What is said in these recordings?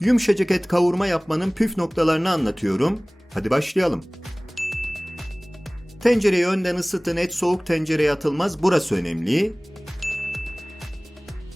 Yumuşacık et kavurma yapmanın püf noktalarını anlatıyorum. Hadi başlayalım. Tencereyi önden ısıtın et soğuk tencereye atılmaz burası önemli.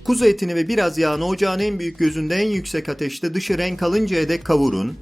Kuzu etini ve biraz yağını ocağın en büyük gözünde en yüksek ateşte dışı renk alıncaya dek kavurun.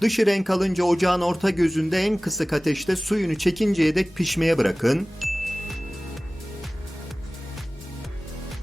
Dışı renk alınca ocağın orta gözünde en kısık ateşte suyunu çekinceye dek pişmeye bırakın.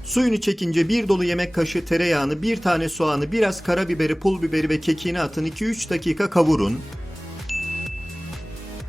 Suyunu çekince bir dolu yemek kaşığı tereyağını, bir tane soğanı, biraz karabiberi, pul biberi ve kekiğini atın 2-3 dakika kavurun.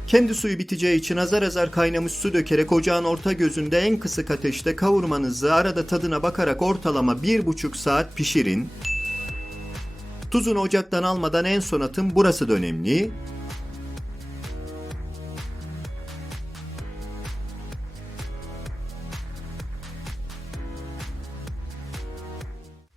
Kendi suyu biteceği için azar azar kaynamış su dökerek ocağın orta gözünde en kısık ateşte kavurmanızı arada tadına bakarak ortalama 1,5 saat pişirin. Tuzunu ocaktan almadan en son atın burası da önemli.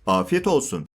Afiyet olsun.